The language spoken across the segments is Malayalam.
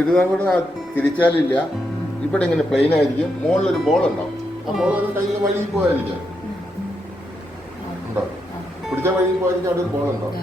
തിരുവിതാംകൂർ തിരിച്ചാലില്ല. ഇവിടെ ഇങ്ങനെ പ്ലെയിൻ ആയിരിക്കും. മുകളിലൊരു ബോൾ ഉണ്ടാവും. ആ ബോൾ ഒരു കയ്യിൽ വഴി പോയായിരിക്കാം. ഉണ്ടോ? പിടിച്ച വഴി പോയായിരിക്കും അവിടെ ഒരു ബോൾ ഉണ്ടാവും.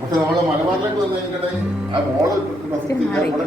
പക്ഷെ നമ്മളെ മലബാറിലേക്ക് വന്നു കഴിഞ്ഞിട്ടുണ്ടെങ്കിൽ ആ ബോൾ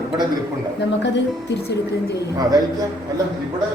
ഇവിടെ ഗ്രിപ്പ് ഉണ്ടാവും നമുക്കത് തിരിച്ചെടുക്കുകയും ചെയ്യാം. അതായിരിക്കാം. അല്ല ഇവിടെ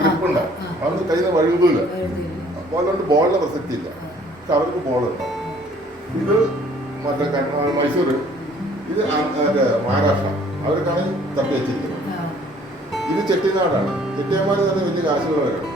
ഗ്രിപ്പ് ഉണ്ടാവും അതൊന്നും കയ്യിൽ നിന്ന് വഴുകൂല അതുകൊണ്ട് ബോളിന് പ്രസക്തി ഇല്ല പക്ഷെ അവർക്ക് ബോൾ ഉണ്ടാവും ഇത് മറ്റേ മൈസൂർ ഇത് മഹാരാഷ്ട്ര. അവർക്കാണ് തട്ടി വെച്ചിരിക്കുന്നത്. ഇത് ചെട്ടിനാടാണ്. ചെട്ടിയന്മാർ തന്നെ വലിയ കാശുള്ളവരാണ്.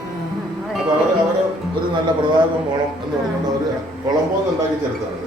അപ്പൊ അവർ അവരെ ഒരു നല്ല പ്രതാപം കുളം എന്ന് പറഞ്ഞുകൊണ്ട് അവർ കുളമ്പോന്ന് ഉണ്ടാക്കി ചേർത്താണ്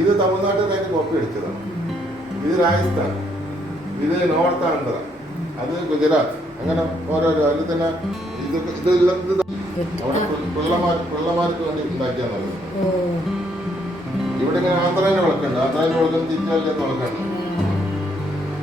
ഇത് തമിഴ്നാട്ടിൽ നിന്ന് കോപ്പി അടിച്ചതാണ്. ഇത് രാജസ്ഥാൻ. ഇത് നോർത്ത് ആന്ധ്ര അത് ഗുജറാത്ത്. അങ്ങനെ ഓരോരോ അതിൽ തന്നെ ഇത് ഇത് ഇത് അവിടെ പിള്ളമാർ പിള്ളമാർക്ക് വേണ്ടി ഉണ്ടാക്കിയാന്നുള്ളത് ഇവിടെ ഇങ്ങനെ ആന്ധ്രേന്റെ വിളക്കുണ്ട് ആന്ധ്രേന്റെ വിളക്കും തിരിച്ചാലിന്റെ വിളക്കുണ്ട്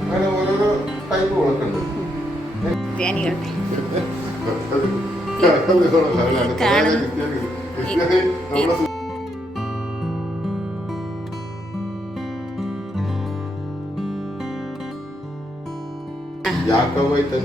അങ്ങനെ ഓരോരോ ടൈപ്പ് വിളക്കുണ്ട്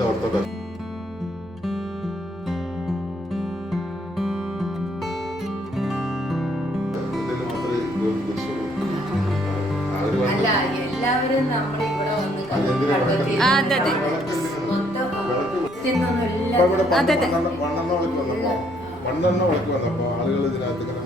ഓർത്തഡോക്സ് അതെ, അതെ. അതെ, മണ്ണെണ്ണ വിളക്ക് ആളുകൾ ഇതിനകത്ത് ഇങ്ങനെ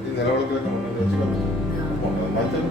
ഈ നിലവിളക്കിലൊക്കെ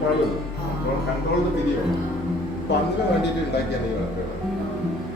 പാടുമല്ലോ അപ്പോൾ കൺട്രോളിന് തിരിയാണ് അപ്പൊ അതിന് വേണ്ടിയിട്ട് ഉണ്ടാക്കിയാണ് ഈ വിളക്കുകൾ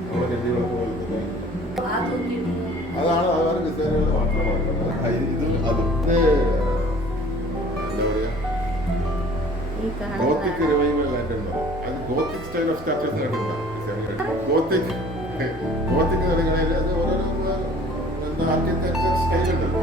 നമ്മുടെ കെട്ടി വിളക്ക് പോലെ തന്നെ. അതാണ് അതാണ് ക്രിസ്ത്യാനികൾ മാത്രമാണ് ഇത് അതും. ഗോത്തിക് റിവൈവൽ ആയിട്ടുണ്ടോ അത് ഗോത്തിക് സ്റ്റൈൽ ഓഫ് ആയിട്ടുണ്ടോ ഗോത്തിക്. ഗോത്തിക് തുടങ്ങണതിൽ അത് ഓരോരോ എന്താ ആർക്കിടെക്ചർ സ്റ്റൈൽ ഉണ്ടല്ലോ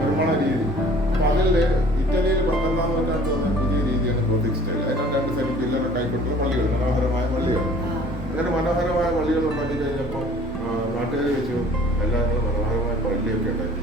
നിർമ്മാണ രീതി. അപ്പൊ അതിൽ ഇറ്റലിയിൽ പന്ത്രണ്ടാം നൂറ്റാണ്ട് വന്ന പുതിയ രീതിയാണ് ഗോത്തിക് സ്റ്റൈൽ അതിനകത്ത് രണ്ട് സൈഡിൽ പില്ലറൊക്കെ ആയിക്കൊണ്ടുള്ള പള്ളികൾ മനോഹരമായ പള്ളികൾ. അങ്ങനെ മനോഹരമായ പള്ളികൾ ഉണ്ടാക്കി കഴിഞ്ഞപ്പോൾ നാട്ടുകാർ വെച്ചു എല്ലാവരും മനോഹരമായ പള്ളിയൊക്കെ ഉണ്ടാക്കി.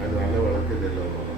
അതിന് നല്ല വിളക്കില്ലല്ലോ എന്ന്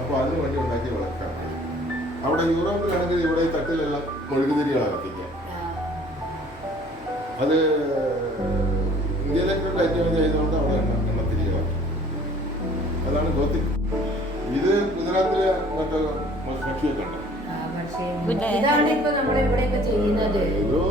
അപ്പോൾ അതിന് വേണ്ടി ഉണ്ടാക്കിയ വിളക്കാണ് അവിടെ യൂറോപ്പിലാണെങ്കിൽ ഇവിടെ തട്ടിലെല്ലാം മെഴുകുതിരികളാണ് കത്തിക്കുക അത് ഇന്ത്യയിലേക്ക് കയറ്റുമതി ചെയ്തുകൊണ്ട് അവിടെ എണ്ണ എണ്ണത്തിരികളാണ് അതാണ് ഗോത്തി ഇത് ഗുജറാത്തിലെ മറ്റേ ഉണ്ട്. ഇതാണ് ഇപ്പൊ ഇവിടെയൊക്കെ ചെയ്യുന്നത്. ഏതോ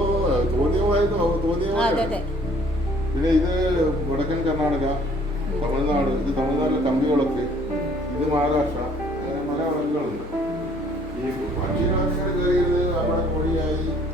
പിന്നെ ഇത് വടക്കൻ കർണാടക തമിഴ്നാട് ഇത് തമിഴ്നാട്ടിലെ കമ്പികളൊക്കെ. ഇത് മഹാരാഷ്ട്ര അങ്ങനെ പല വിളക്കുകളുണ്ട്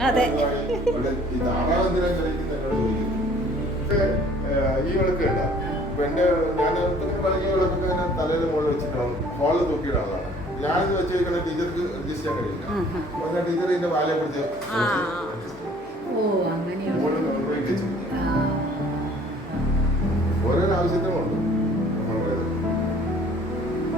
അതെ. ഇവിടെ ഈ വിളക്ക് കണ്ട എന്റെ ഞാൻ ഇങ്ങനെ വലിയ വിളക്കൊക്കെ ഇങ്ങനെ തലയുടെ മുകളിൽ വെച്ചിട്ടാണ് ഹോളിൽ തൂക്കിയിടാനുള്ളതാണ് ഞാനിത് വെച്ചിരിക്കുന്ന ടീച്ചർക്ക് രജിസ്റ്റർ ചെയ്യാൻ കഴിയില്ല ഞാൻ ടീച്ചർ ഇതിന്റെ വാലയെ പിടിച്ച് ഓ അങ്ങനെയാണ്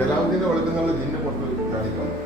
ജലാവുദ്ദീനെ വിളിക്കുന്നുള്ള ജിന്നെ പുറത്ത് കാണിക്കണം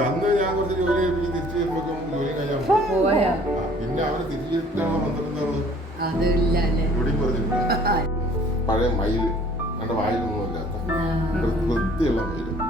അന്ന് ഞാൻ കുറച്ച് ജോലി കഴിഞ്ഞ് തിരിച്ചു വരുമ്പോഴേക്കും ജോലി കഴിയാൻ പിന്നെ അവരെ തിരിച്ചു അതില്ല അല്ലേ ഇവിടെയും പറഞ്ഞിട്ടുണ്ട് പഴയ മയിൽ നമ്മുടെ വായിലൊന്നും ഇല്ലാത്ത. വൃത്തിയുള്ള ശരിക്കും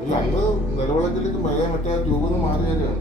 അല്ല അന്ന് നിലവിളക്കിലേക്ക് മഴ മറ്റേ ട്യൂബ് മാറി വരികയാണ്.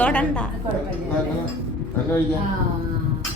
തൊടണ്ട. ആ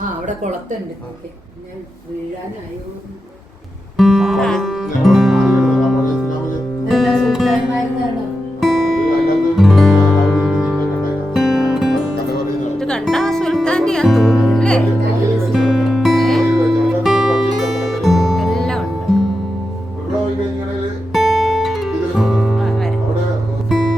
ആ അവിടെ കുളത്തുണ്ട്. ഓക്കെ ഞാൻ വീഴാനായോ?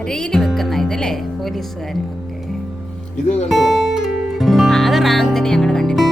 അരയിൽ വെക്കുന്ന ഇതല്ലേ? പോലീസുകാർ ഇത് കണ്ടോ? ആ അത് റാന്തിന് ഞങ്ങൾ കണ്ടിട്ടുണ്ട്.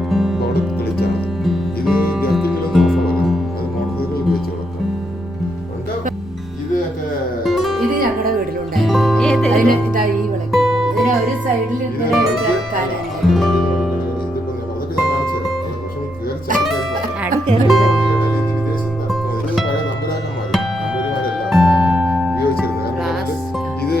ഇത്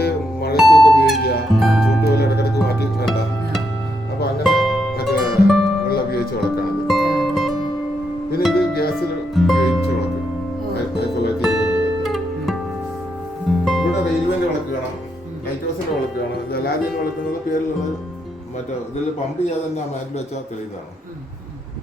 മറ്റേ ഇതിൽ പമ്പ് ചെയ്യാതെ തന്നെ ആ മാറ്റിൽ വെച്ചാൽ തെളിയുന്നതാണ്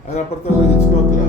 അതിനപ്പുറത്തെ ഹിച്ച് ടോക്കിലാണ്